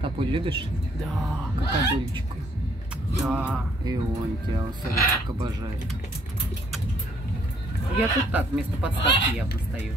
Тополь любишь? Да, Крокодильчика. да. И он тебя, как обожает. Я тут так, вместо подставки явно стою.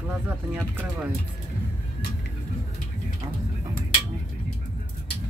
Глаза-то не открываются.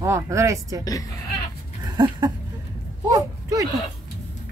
О, здрасте. О, что это?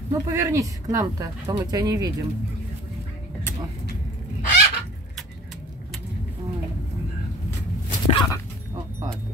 Ну повернись к нам-то, а то мы тебя не видим.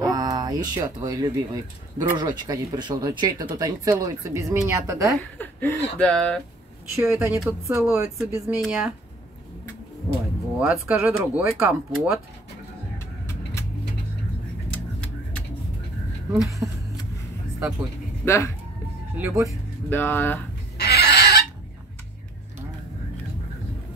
А, еще твой любимый дружочек один пришел. Ну что это тут они целуются без меня-то, да? Да. Че это они тут целуются без меня? Ой, вот, скажи другой компот. С тобой. Да. Любовь? Да.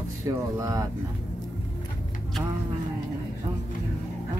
Ну все, ладно. Ай, ай, ай.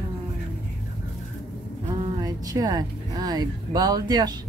Ай, чай. Ай, балдеж.